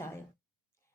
Вітаю!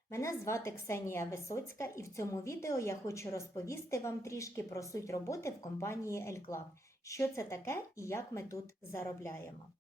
Мене звати Ксенія Висоцька, і в цьому відео я хочу розповісти вам трішки про суть роботи в компанії L-Club, що це таке і як ми тут заробляємо.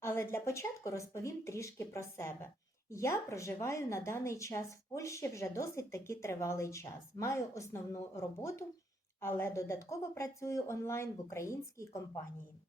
Але для початку розповім трішки про себе. Я проживаю на даний час в Польщі вже досить таки тривалий час. Маю основну роботу, але додатково працюю онлайн в українській компанії.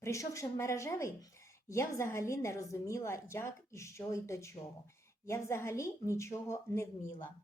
Прийшовши в мережевий, я взагалі не розуміла, як і що і до чого. Я взагалі нічого не вміла.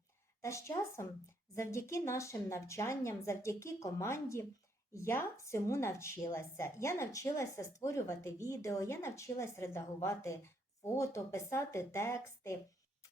Та з часом, завдяки нашим навчанням, завдяки команді, я всьому навчилася. Я навчилася створювати відео, я навчилась редагувати фото, писати тексти.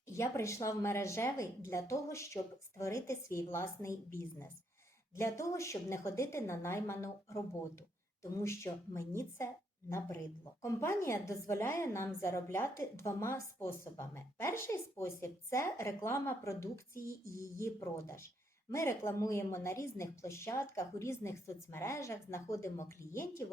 Я прийшла в мережевий для того, щоб створити свій власний бізнес, для того, щоб не ходити на найману роботу, тому що мені це набридло. Компанія дозволяє нам заробляти двома способами. Перший спосіб це реклама продукції і її продаж. Ми рекламуємо на різних площадках, у різних соцмережах, знаходимо клієнтів,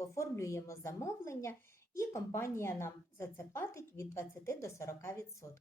оформлюємо замовлення, і компанія нам за це платить від 20 до 40%.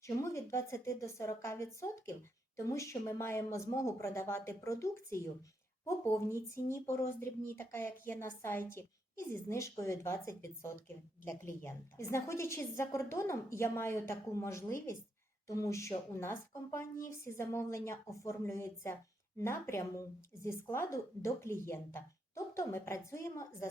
Чому від 20 до 40%? Тому що ми маємо змогу продавати продукцію по повній ціні, по роздрібній, така як є на сайті, і зі знижкою 20% для клієнта. Знаходячись за кордоном, я маю таку можливість, тому що у нас в компанії всі замовлення оформлюються напряму зі складу до клієнта. Тобто ми працюємо за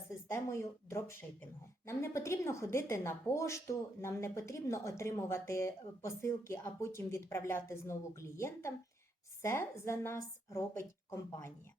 системою дропшипінгу. Нам не потрібно ходити на пошту, нам не потрібно отримувати посилки, а потім відправляти знову клієнтам. Все за нас робить компанія.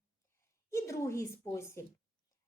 І другий спосіб,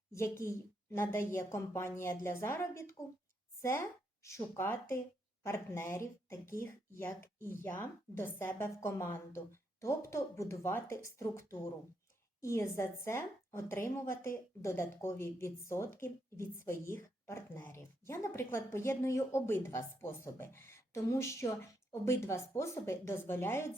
який надає компанія для заробітку, це шукати партнерів, таких як і я, до себе в команду, тобто будувати структуру. І за це отримувати додаткові відсотки від своїх партнерів. Я, наприклад, поєдную обидва способи, тому що обидва способи дозволяють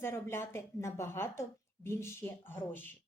заробляти набагато більші гроші.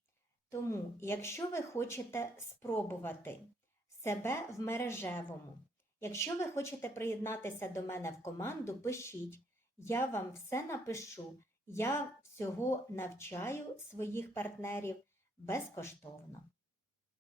Тому, якщо ви хочете спробувати себе в мережевому, якщо ви хочете приєднатися до мене в команду, пишіть, я вам все напишу, я всього навчаю своїх партнерів безкоштовно.